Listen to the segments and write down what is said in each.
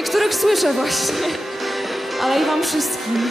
niektórych słyszę właśnie, ale i wam wszystkim.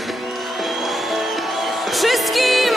Wszystkim!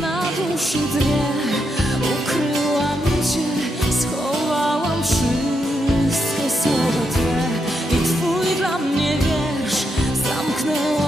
Na duszy dwie ukryłam cię, schowałam wszystkie słowa twoje i twój dla mnie wiersz zamknęłam.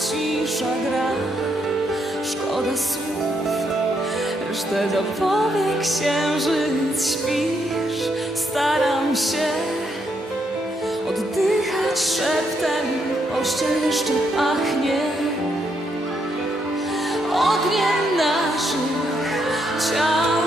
cisza gra, szkoda słów, resztę dopowie księżyc, śpisz, staram się oddychać szeptem, pościel jeszcze pachnie ogniem naszych ciał.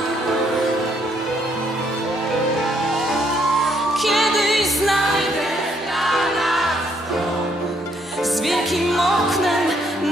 Kiedyś znajdę dla nas dom z wielkim oknem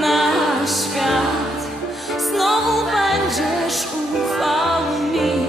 na świat. Znowu będziesz ufał mi.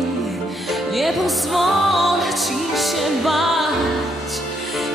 Nie pozwolę ci się bać.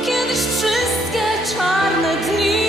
Kiedyś wszystkie czarne dni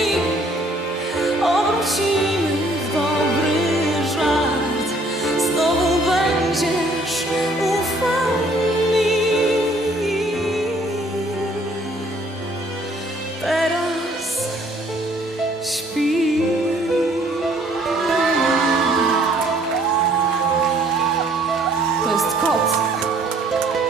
Obrócimy w dobry żart. Znowu będziesz ufał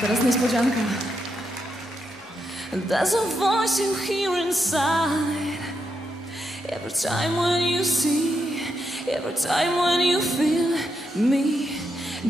teraz niespodzianka. There's a voice you hear inside. Every time when you see Every time when you feel me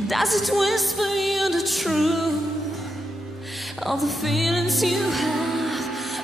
Does it whisper you the truth? All the feelings you have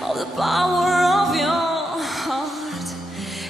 all the power of your heart.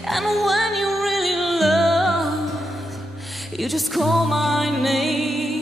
And when you really love You just call my name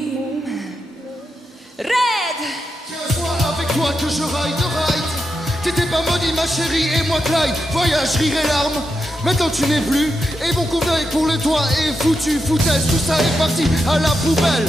Que je ride, ride. T'étais pas maudit ma chérie et moi Clyde. Voyage, rire et larmes. Maintenant tu n'es plus. Et mon convoi pour le toit est foutu. Foutaise, tout ça est parti à la poubelle.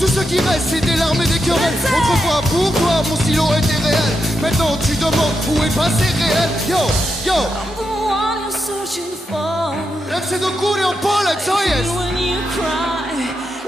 Tout ce qui reste c'est des larmes et des querelles. Autrefois pour toi mon stylo était réel. Maintenant tu demandes où est passé réel. Yo, yo. I'm the one you're searching for Lecce do góry o pole, co jest? And when you cry,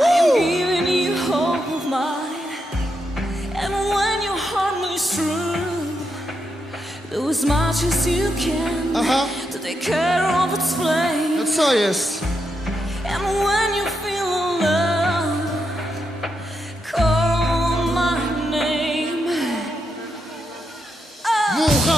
I'm giving you hope of mine. And when your heart moves through, do as much as you can Aha. to take care of its flame. No co jest? And when you feel alone,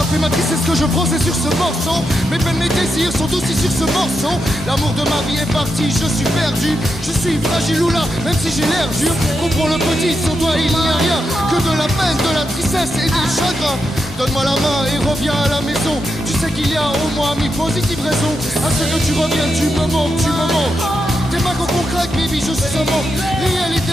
Mon rap et ma tristesse que je prends c'est sur ce morceau. Mes peines, mes désirs sont aussi sur ce morceau. L'amour de ma vie est parti, je suis perdu. Je suis fragile ou là, même si j'ai l'air dur. Comprends le petit, sans toi il n'y a rien Que de la peine, de la tristesse et des chagrins Donne-moi la main et reviens à la maison. Tu sais qu'il y a au moins mille positives raisons. À ce que tu reviennes, tu me manques, tu me manques T'es pas qu'on craque, baby, je suis manque Réalité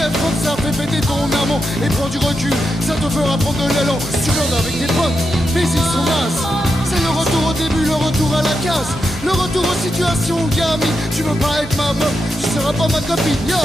comme ça, fais péter ton amant. Et prends du recul, ça te fera prendre de l'élan. Tu viens avec tes potes, mais ils sont nazes C'est le retour au début, le retour à la case. Le retour aux situations, gamine. Tu veux pas être ma meuf, tu seras pas ma copine, yo.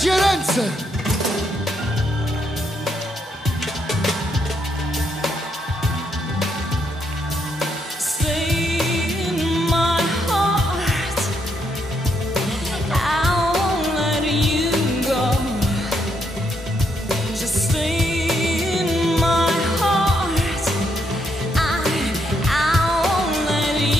Jelens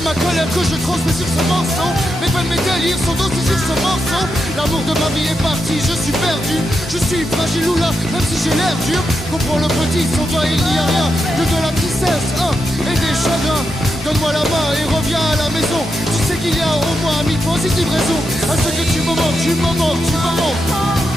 Et ma colère que je transmets sur ce morceau. Mes peines, mes délires sont aussi sur ce morceau. L'amour de ma vie est parti, je suis perdu. Je suis fragile ou là, même si j'ai l'air dur. Comprends le petit, sans toi il n'y a rien Que de la tristesse, hein, et des chagrins. Donne-moi la main et reviens à la maison. Tu sais qu'il y a au moins mille positives raisons À ce que tu me manques, tu me manques, tu me manques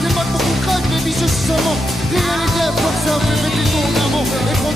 T'es mal pour qu'on craque, baby, je suis Réalité, comme ça, amant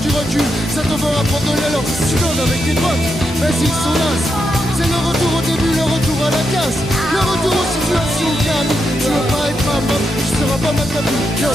Et prends du recul, ça te fera prendre de l'élan Tu donnes avec tes potes, mais ils sont nazes. C'est le retour au début, le retour à la casse Le retour aux situations calmes Tu veux pas être ma meuf, tu seras pas ma copine Yo,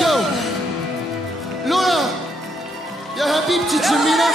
yo. Lola. Ya Habib, petite Jemina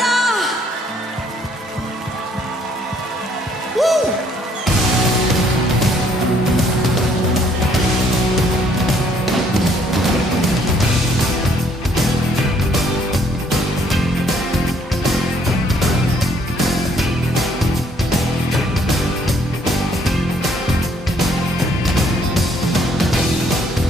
Woo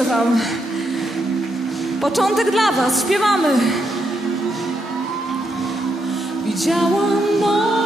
odpuszczę Wam. Początek dla Was, śpiewamy. Widziałam noc.